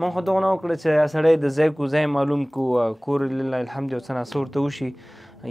مونږ خو دغه نه وکړه چې یا سړی د ځای کو ځای معلوم کو کور لله الحمد یو څه ناڅه ورته وشي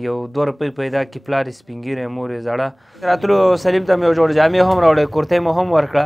یو دوه روپۍ پیدا کړي پلار یې سپینګیری مور یې زړه راتلو سلیم ته مې یو جوړ جامې هم راوړې کورتۍ مو هم ورکړه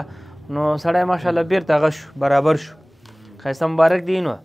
نو سړی ماشاءالله بېرته هغه شو برابر شو ښایسته مبارک دی نو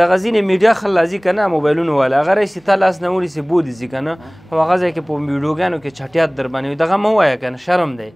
دغه ځینې میډیا خل راځي که نه موبایلونو والا هغه راشي تا لاس نه ونیسي بودي ځي که نه او هغه ځای کې په ویډیوګانو کې چټیات در باندې وي دغه مه وایه که نه شرم دی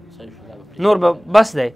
نور به بس دی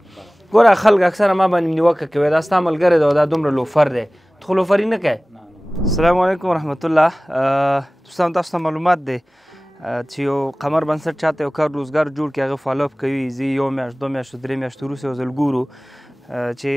ګوره خلک اکثره ما باندې نیوکه کوي دا ستا ملګری دی او دا دومره لوفر دی ته خو لوفري نه کوې السلام علیکم ورحمت الله دوستان تاسو ته معلومات دی چې یو قمر بنسټ چاته یو کار روزګار جوړ کړي هغه فالو اپ کوي زی یو میاشت دوه میاشتو درې میاشتو وروسته یو ځل ګورو چې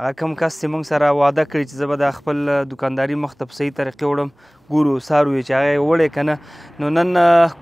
هغه کوم کس چې موږ سره وعده کړې چې زه به د خپل دکانداري مخ ته په صحیح طریقې وړم ګورو څارو یې چې هغه یې وړی که نه نو نن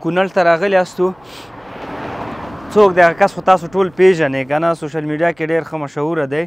کونړ ته راغلي یاستو څوک دی هغه کس خو تاسو ټول پیژنئ که نه سوشل میډیا کې ډېر ښه مشهوره دی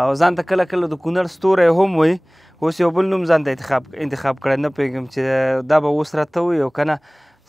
او ځان ته کله کله د کونړ ستوری هم وایي اوس یو بل نوم ځان ته انتخاب انتخاب کړی نه پوهېږم چې دا به اوس راته وایي او که نه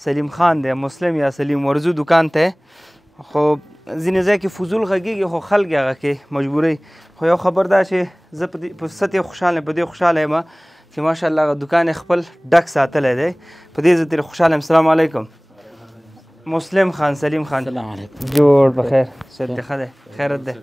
سلیم خان دی مسلم یا سلیم ورځو دکان ته خو ځینې ځای کې فضول غږیږي خو خلک هغه کې مجبوري خو یو خبر دا چې زه په دې ست خوشاله په دې خوشاله یم چې ماشاءالله هغه دکان خپل ډک ساتلی دی په دې زه ترې خوشاله یم السلام علیکم مسلم خان سلیم خان سلام علیکم جوړ بخیر ست دی خده خیرت دی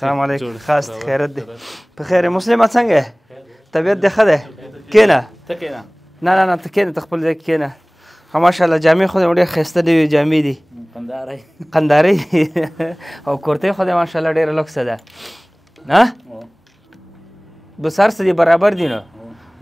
سلام علیکم خاص خیرت دی په خیر مسلم څنګه طبیعت دی خده کینه ته کینه نه نه نه ته کینه ته خپل ځای کینه ها ماشاءالله جامې خو دې ډېر ښایسته نوې جامې دي قندارۍ قندارۍ او کورتۍ خو دې ماشاءالله ډېره لوکسه ده ها بس هر څه دې برابر دي نو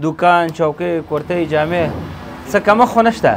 دکان چوکۍ کورتۍ جامې څه کمښت خو نشته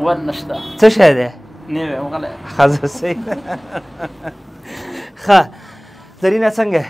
ور نشته څه شی دی نوی وغلی ښځه صحیح ښه زرینه څنګه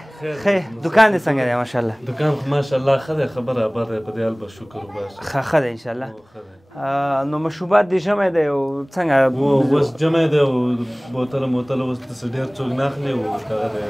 خې دکان دې څنګه دی ماشاءالله دکان خو ماشاءالله ښه دی خبر ابر دی په دې حال به شکر وباسو ښه ښه دی انشاءالله نو مشروبات دې جمع دی او څنګه اوس جمع دی او بوتل موتل اوس داسې ډېر څوک نه اخلي او دغه دی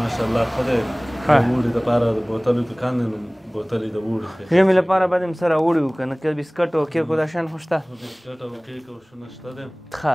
ماشاءالله ښه دی وړي دپاره د بوتلو دکان دی نو بوتل یې د وړي ژمي لپاره باید هم سره وړي وکړه نه که بسکټ او کیک او دا شیان خو شته بسکټ او کیک او شونه شته دی ښه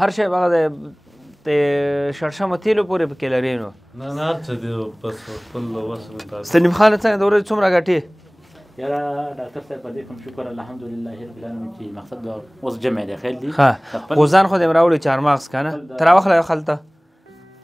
هر شی هغه دی ته شړشمه تیلو پورې پکې لرې نو نه نه هر څه دی بس خپل وس مطابق سلیم خان څنګه د ورځې څومره ګټې یاره ډاکټر صاحب په دې کوم شکر الحمدلله هر بلانو چې مقصد اوس جمع دی خیر دی غوزان خو دې راوړي چارماغس کنه تر واخله خلته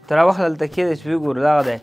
ته راوخله هلته کېدی چې وګورو دغه دی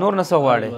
نور نه څه غواړې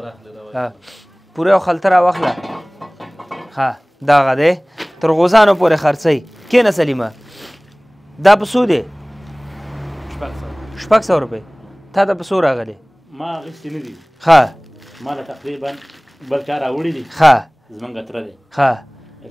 پوره یو خلته راوخله ښه دغه دی تر غوزانو پورې خرڅوي کېنه سلیمه دا په څو دی شپږ سوه روپۍ تا ته په څو راغلی ما اخیستې نه دي ښه ما له تقریبا بل چا راوړي دي ښه زمونږ تره دی ها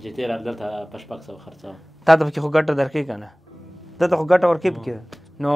چې تیر ار دلته په شپږ سوه خرڅوه تا ته پکې خو ګټه درکوي که نه ده ته خو ګټه ورکوي پکې نو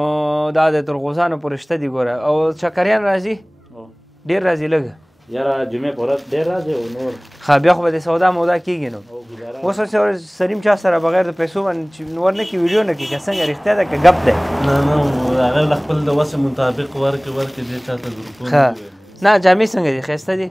دا د ترغوزانو پورې شته دي ګوره او چکریان راځي ډېر راځي لږ یاره جمعې په ورځ ډېر راځي او نور ښه بیا خو به د سودا مودا کېږي نو اوس اوس سلیم چا سره بغیر د پیسو باندې نور نه کې ویډیو نه کې که څنګه رښتیا ده که ګپ دی نه نه هغه د خپل د وسې مطابق ورکې ورکې دې چا ته ګروپونه نه جامې څنګه دي ښایسته دي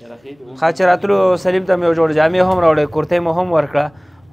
ښه چې راتلو سلیم ته مې یو جوړ جامې هم راوړې کورتۍ مو هم ورکړه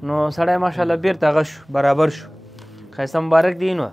نو سړی ماشاءالله بیرته هغه شو برابر شو ښایسته مبارک دی نو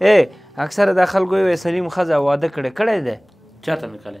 ای اکثره دا خلکو وایي سلیم ښځه واده کړی کړی دی چاته مې کړی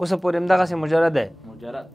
اوسه پورې همدغسې مجرد دی مجرد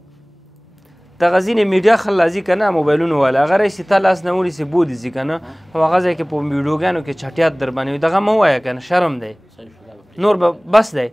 دغه ځینې میډیا خل راځي که نه موبایلونو والا هغه راشي تا لاس نه ونیسي بودي ځي که نه او هغه ځای کې په ویډیوګانو کې چټیات در باندې وي دغه مه وایه که نه شرم دی نور به بس دی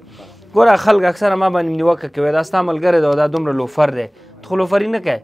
ګوره خلک اکثره ما باندې نیوکه کوي دا ستا ملګری دی او دا دومره لوفر دی ته خو لوفري نه کوې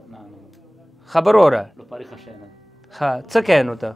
خبر وره ښه څه کوې نو ته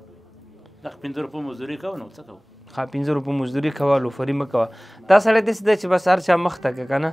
پنځه روپۍ مزدوري کوه نو څه کوه ښه پنځه روپۍ مزدوري کوه لوفري مه کوه دا سړی داسې دی چې بس هر چا مخ ته که که نه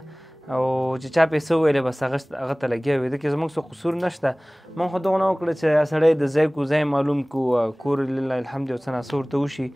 او چې چا پې څه ویلې بس هغه هغه ته لګیا وي دکې زموږ څه قصور نشته مونږ خو دغونه وکړه چې سړی د ځای کو ځای معلوم کو کور لله الحمد یو څه ناڅه ورته وشي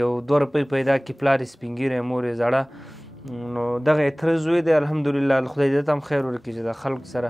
یو دوه روپۍ پیدا کړي پلار یې سپین ږیری مور یې زړه نو دغه یې تره زوی دی الحمدلله خدای دې ته هم خیر ورکړي چې د خلکو سره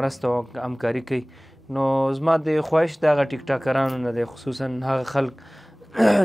مرسته او همکاري کوي نو زما د خواهش د هغه ټیک ټاکرانو نه دی خصوصا هغه خلک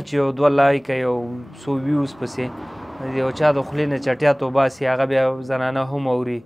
چې یو دوه لایک یو سو ویوز پسې یو چا د خلې نه چټیا تو باسي هغه بیا زنانه هم اوري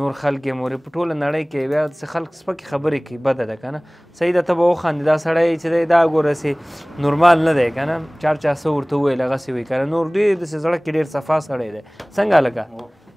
نور خلک یې موري په ټوله نړۍ کې بیا څه خلک سپکې خبرې کوي بده ده که نه صحیح ده ته به وخاندې دا سړی چې دی دا ګوره سې نورمال نه دی که نه چار چا څه ورته وویل هغسې وایي که نه نور ډېر داسې زړه کې ډېر صفا سړی دی څنګه هلکه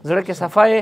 زړه کې صفا یې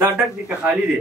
دا ډک دی که خالی دی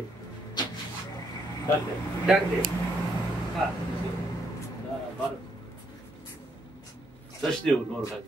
ډک دی تش دی نور ډک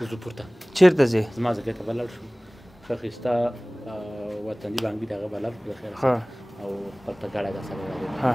وزو پورته چیرته ځې زما ځای ته بلل شو خخستا وطن دی باندې دغه بلل خو خیر او خپل ته ګړه ده سره ها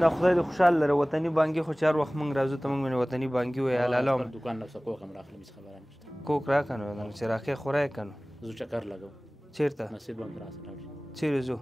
دا خدای دې خوشاله لره وطني بانګي خو چار وخت مونږ راځو ته مونږ وطني بانګي وې حلاله دکان نفسه کوه کم راخلم هیڅ خبره نه کوک را کنو دا چې راکې خورای کنو زو چکر لګو چیرته نصیب هم راځه لاړ شي چیرې زو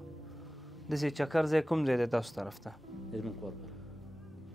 د سې چکر ځای کوم ځای دی تاسو طرف ته زموږ کور پر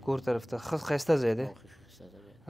کور طرف ته خ خسته ځای دی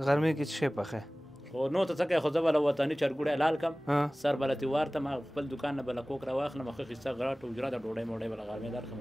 غرمې کې څه پخې خو نو ته څنګه خو زبل وطني چرګوړې حلال کم سر بلتی ورته ما خپل دکان نه بل کوک را واخلم خو خسته غراټ او جرا د ډوډۍ موډۍ بل غرمې درخم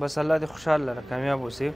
بس الله دې خوشحال لره کامیاب اوسې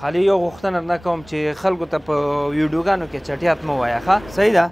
خالي یو غوښتنه نه کوم چې خلکو ته په ویډیوګانو کې چټیات مو وایه ښه صحیح ده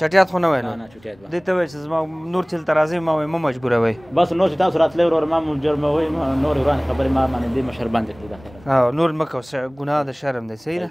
چټیات خو نه وای نه چټیات به دې ته وای چې زما نور چل ترازی ما وای مو مجبور وای بس نور چې تاسو راتلې ورور ما مجبور مو وای نور وران خبرې ما باندې مشر باندې کړی دا نور مکه ګناه د شرم دی صحیح ده